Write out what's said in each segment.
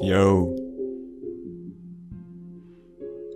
Jau.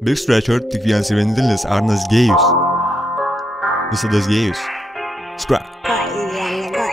Big Stretcher tik vienas ir vienintelis Arnas Gėjus. Visada gėjus. Skra.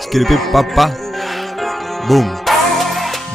Skirpi papa. Bum.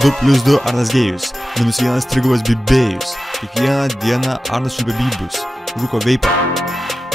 2 plus 2 Arnas Gėjus. Minus 1 trigubas bibėjus. Kiekvieną dieną Arnas čiupė bybus. Rūko veipą.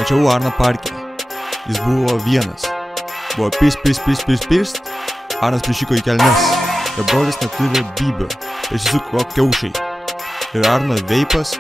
Mačiau Arną parke. Jis buvo vienas. Buvo pis, pis, pis, pis, pis. Arnas prišyko į kelnes. Jo brolis neturi bybio. Išsisuko kiaušiai. Ir Arno veipas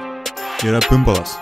yra pimpalas.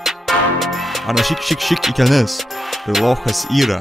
Arnas šik, šik, šik į kelnes. Ir lochas yra.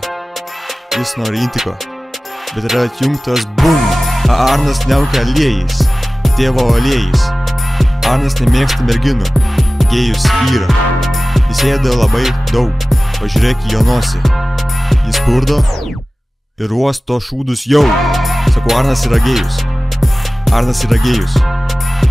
Jis nori intiko. Bet yra atjungtas bum. Arnas neukia aliejais. Tėvo aliejais. Arnas nemėgsta merginų. Gėjus yra. Jis ėda labai daug. Pažiūrėk į jo nosį. Jis purdo ir uosto šūdus jau. Sakau, Arnas yra gėjus. Arnas yra gėjus.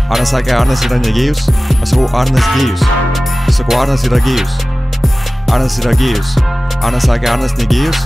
Arnas sakė, Arnas yra negėjus. Aš sakau, Arnas gėjus. Sakau, Arnas yra gėjus. Arnas yra gėjus. Arnas sakė, Arnas negėjus.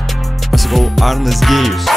Aš sakau, Arnas gėjus.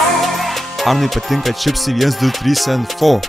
Arnai patinka čipsi 1, 2, 3 and 4.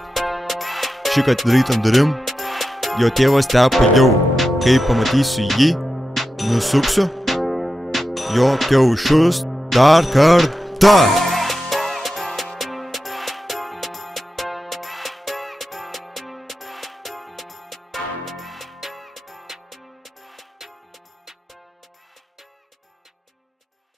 Šį atidarytam durim. Jo tėvas tepa jau. Kai pamatysiu jį, nusuksiu jo kiaušus dar kartą.